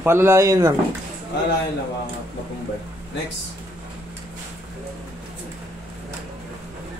Palalayan lang. Alahin na mga matumbay. Next.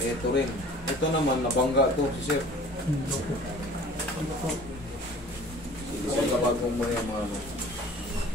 Ito rin. Ito naman, nabangga to si Sir. Sige, Sir, kapag mo yung mga ano.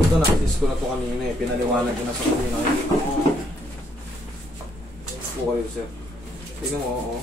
Ito, nakasis ko na to kanina eh. Pinaliwanag ko na sa kanina. Nakikita ko. Po kayo, Sir. Tingnan mo, oo.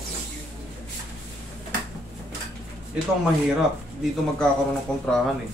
Ito ang mahirap. Dito magkakaroon ng kontrahan eh.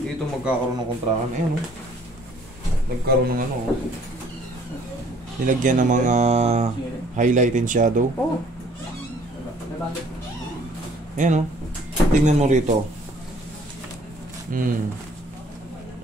Dito magkakaroon ng kontrahan. Ayan oh. Nagkaroon ng ano oh. Nilagyan ng mga highlight and shadow. Oh. Ayan oh. Tingnan mo rito. Hmm.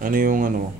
Ano yung ano?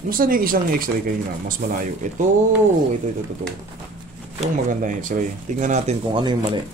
Yung saan yung isang x-ray kanina? Mas malayo. Ito. Ito, ito, ito, ito. Ito ang maganda x-ray. Tingnan natin kung ano yung mali.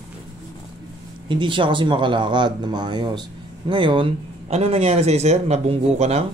Hindi siya kasi makalakad na maayos. Ngayon, ano nangyari sa'yo, sir? Nabunggo ka na?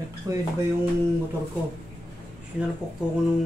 Ito pwede ba yung motor ko? Sinalpok po ko nung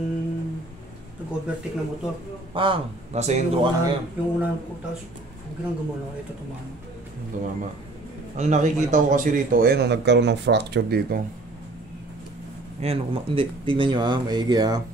nag-overtake na motor. Pang! Nasa intro ka na ngayon. Yung unahan ko, tapos biglang gumalaw. Ito tumama. Tama. Ang nakikita ko kasi rito, eh, no, nagkaroon ng fracture dito. Ayan, kuma- hindi, tignan nyo ah, maigi ah.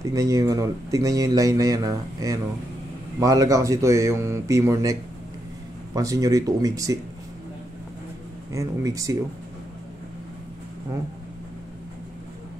Tignan nyo yung ano, tignan nyo yung line na yan ah. Ayan oh. Mahalaga kasi ito eh, yung femur neck. Pansin nyo rito, umigsi. Ayan, umigsi oh. Oh.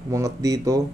Umangat dito.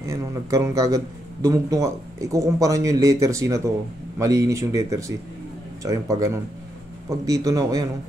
Ayan oh, nagkaroon kagad. Dumugtong. Ikukumpara nyo yung letter C na to. Malinis yung letter C. Tsaka yung pag ganun. Pag dito na, ayan oh.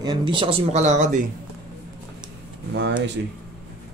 Ayan, hindi siya kasi makalakad eh. Maayos eh.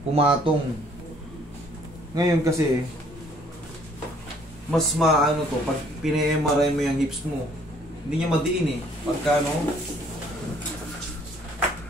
Pumatong. Ngayon kasi, mas maano to, pag pina-MRI mo yung hips mo, hindi niya madiin eh. Pagka ano,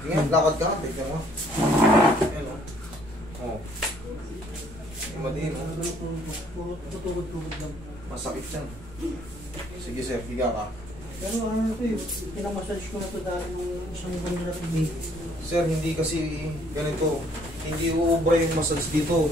Tingnan, lakad ka, tignan mo. Ayan o. Oh. Hindi madiin oh. Tutugod-tugod lang. Masakit yan. Sige sir, higa ka. Pero ano ito eh, pinamassage ko na ito dahil nung isang buwan na ito eh. Sir, hindi kasi ganito. Hindi uubra yung massage dito.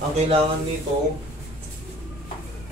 Ang kailangan nito,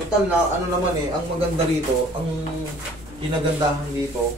total na ano naman eh, ang maganda rito, ang kinagandahan dito,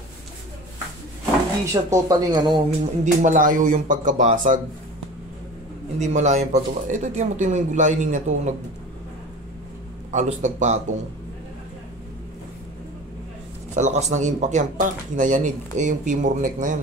hindi siya totally ano, hindi malayo yung pagkabasag. Hindi malayo yung pagkabasag. Ito, tingnan mo, tingnan yung lining na to, nag, alos nagpatong. Sa lakas ng impact yan, pak, hinayanig. Eh, yung femur neck na yan.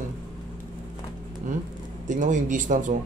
Hmm? Tingnan mo yung distance, oh.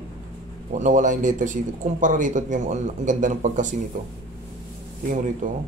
Nawala yung letter C. Kumpara rito, tingnan mo, ang ganda ng pagkasi nito. Tingnan mo rito, oh.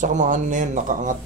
Tsaka mga ano na yan, nakaangat.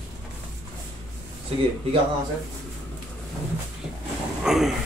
Sige, higa ka nga, sir. Oh.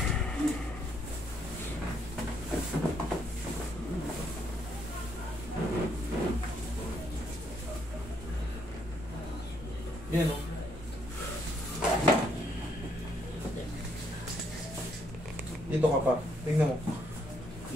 Dito ka pa. Tingnan mo.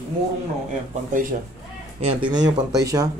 Umurong no. Ayan, pantay siya. Ayan, tingnan nyo, pantay siya.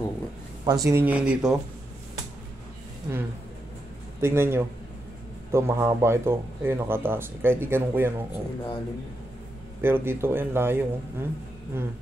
Pansinin nyo yun dito. Hmm. Tingnan nyo. Ito, mahaba ito. Ayun, nakataas. Kahit iganong ko yan, oh. oh. ilalim. Pero dito, ayan, layo, oh. Hmm? Hmm.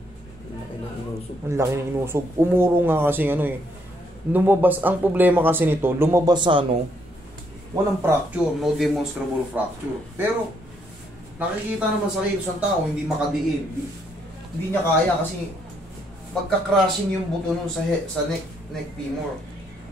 Laki ng inusog. Ang laki ng inusog. Umuro nga kasi ano eh. Lumabas, ang problema kasi nito, lumabas sa ano, walang fracture, no demonstrable fracture. Pero, nakikita naman sa kilos ng tao, hindi makadiin. Hindi, hindi niya kaya kasi magka-crushing yung buto nun sa, he, sa neck, neck femur.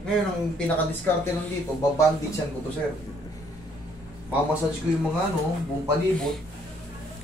Ngayon, ang pinaka-diskarte lang dito, babandage yan buto, sir. Mamassage ko yung mga ano, buong palibot.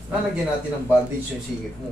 Lalagyan natin ng bandage yung singit mo.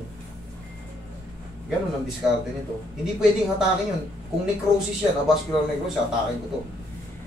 Ganun ang diskarte nito. Hindi pwedeng hatakin yun. Kung necrosis yan, avascular necrosis, hatakin ko to.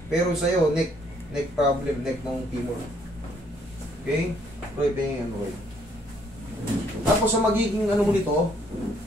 Pero sa'yo, neck, neck problem, neck ng femur. Okay? Roy, pahingin ano, Roy. Tapos sa magiging ano mo nito,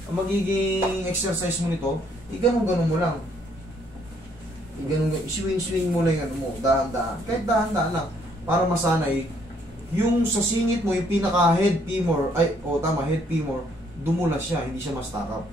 ang magiging exercise mo nito, iganong-ganon mo lang. Iganong, swing-swing mo lang yung ano mo, dahan-dahan. Kahit dahan-dahan lang, para masanay, yung sa singit mo, yung pinaka-head femur, ay, o oh, tama, head femur, dumulas siya, hindi siya ma-stack up.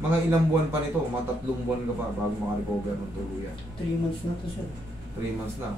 Mga ilang buwan pa nito, mga tatlong buwan ka pa bago makarecover ng tuluyan. 3 months na to sir. 3 months na.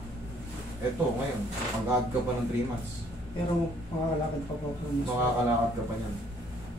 Eto, ngayon, mag-add ka pa ng 3 months. Pero makakalakad pa po ako ng mas. Makakalakad ka pa niyan.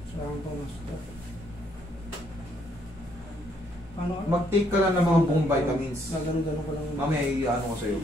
Sarang po mas. Paano? Mag-take ka lang ng mga buong vitamins. Gaganon-ganon ko lang. Mamaya, i-ano ko sa'yo.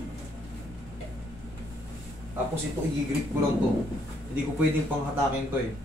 Tapos ito, i-grip ko lang to. Hindi ko pwedeng panghatakin to eh.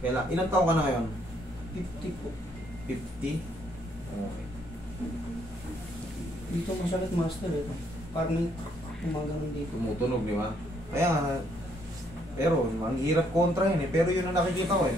Kailan, ilang taon ka na ngayon? 50 po. 50? Okay. Dito masakit master ito. Parang may gumagano'n dito. Tumutunog, di ba? Kaya nga, pero ang hirap kontra yun eh. Pero yun ang nakikita ko eh.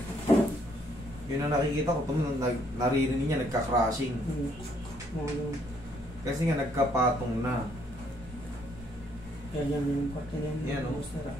Yun ang nakikita ko. Tum, nag, naririnig niya, nagka-crashing. Hmm. Kasi nga nagkapatong na. Yan yung parte na yun. Yan, oh. Master. ah.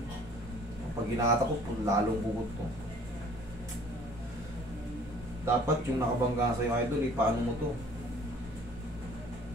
Pag ginata ko, lalong bukot to. Dapat yung nakabangga sa'yo, idol, eh, paano mo to?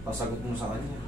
Pasagot mo sa kanya.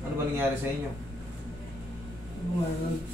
Ano ba nangyari sa inyo? Nung-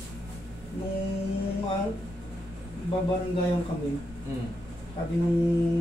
Nung uh, babaranggayan kami, Hmm. sabi nung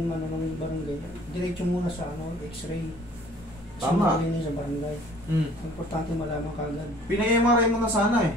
ano ng barangay, diretso muna sa ano, x-ray. Tama. Sinungaling niya sa barangay. Hmm. Importante malaman kagad. Pinay-MRI mo na sana eh.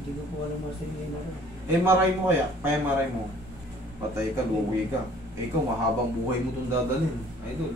Hindi ko po alam master yung. MRI mo kaya, pa-MRI mo. Patay ka, luwi ka. Eh, ikaw, mahabang buhay mo itong dadalhin. Idol.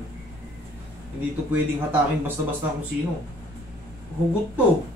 Hindi to pwedeng hatakin basta-basta kung sino. Hugot to.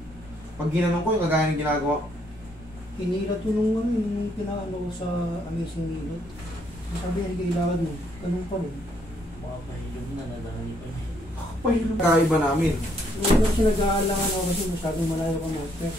Pag ginanong ko, yung kagaya ng ginagawa. Hinilat yun nung ano, yung pinaano ko sa Amazing Milot. Sabi niya, kailangan mo. Ganun pa rin. Baka mahilog na, nadahani pa niya. Pahilong kaiba namin. Yung kasi nag-aalangan ako kasi masyadong malayo ka master.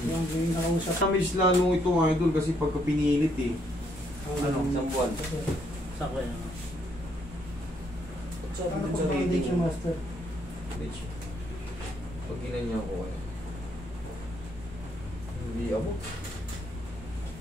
Yung yung nakausap. Namiss lalo ito idol kasi pagka pinilit eh. Ano, isang buwan? Sakay na. Sabi Ano pa sa ba ang rating mo. master? Bitch. Pag ginanya ko eh. Hindi abot.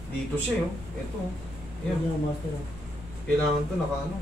Dito siya yun. Ito. Yan Yan. yung master. ah. Kailangan to naka ano.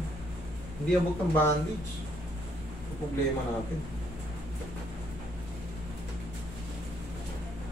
Hindi abot ng bandage. Ito problema natin.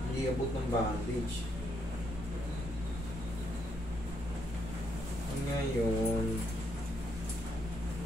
Hindi abot ng bandage. Ngayon,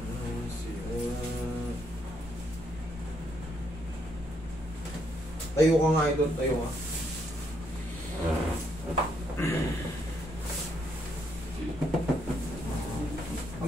ano si Tayo ka nga idol, tayo ka.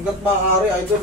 Hanggat maaari, idol,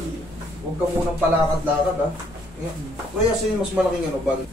huwag ka munang palakad-lakad, ha? Kaya, kaya siya mas malaking ano, bag.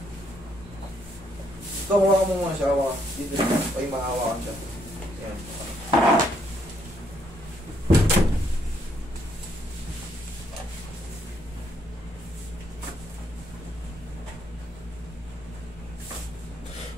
Ito, hawakan mo muna siya, hawakan. Dito, ay mahawakan siya. Yan.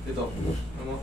Dito, ano mo?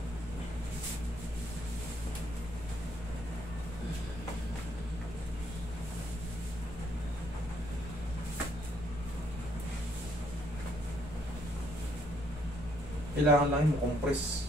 Kailangan lang yung compress.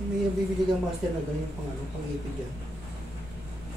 May bibili kang master na ganyan pang ano, pang ipid yan.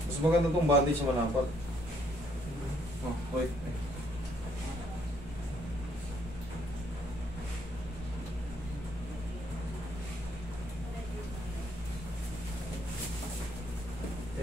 Mas maganda tong bandage sa malapat. Oh, wait. wait.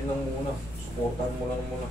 Lang muna. Supportan mo lang muna.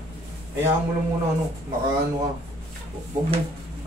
Hayaan mo lang muna ano, makaano ka. Wag mo,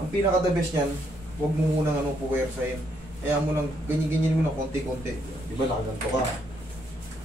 ang pinaka the best niyan, wag mo muna ano, puwersahin. Hayaan mo lang, ganyan-ganyan mo na konti-konti. Di ba nakaganto ka?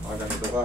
Nakaganto ka.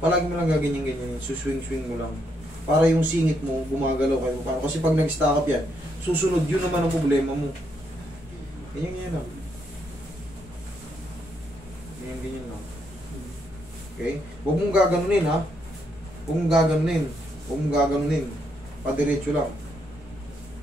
Palagi mo lang gaganyan-ganyan, suswing-swing mo lang. Para yung singit mo, gumagalaw kayo. Para, kasi pag nag-stack up yan, susunod yun naman ang problema mo. Ganyan-ganyan lang. Ganyan-ganyan lang. Okay? Huwag mong gaganunin ha. Huwag mong gaganunin. Huwag mong gaganunin. Padiretso lang.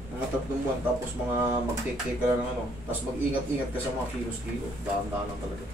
Mga tatlong buwan. Tapos mga mag-take-take ka lang ng ano. Tapos mag-ingat-ingat ka sa mga kilos-kilos. Dahan-dahan lang talaga.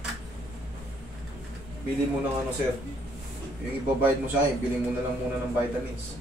Bili mo ng ano sir. Yung ibabayad mo sa akin, bili mo na lang muna ng vitamins.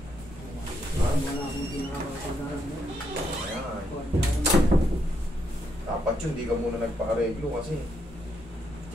Ayan. Dapat yun, di ka muna nagpakareglo kasi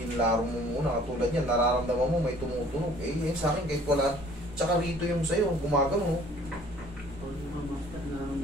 kinlaro mo muna, katulad yan, nararamdaman mo may tumutunog. Eh, yun sa akin, kahit wala, tsaka rito yung sa'yo, gumagano,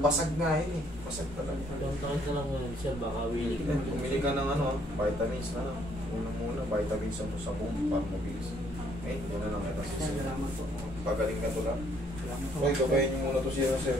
basag nga yun eh, basag talaga. Hanggang takot na lang ngayon siya, baka willing Eh, Bumili ka ng ano, vitamins na lang. Una muna, vitamins sa sa buong para mabilis. Eh, yan na lang ito. Salamat po. Pagaling ka to lang. Salamat po. Okay, gabayin niyo muna to siya, sir.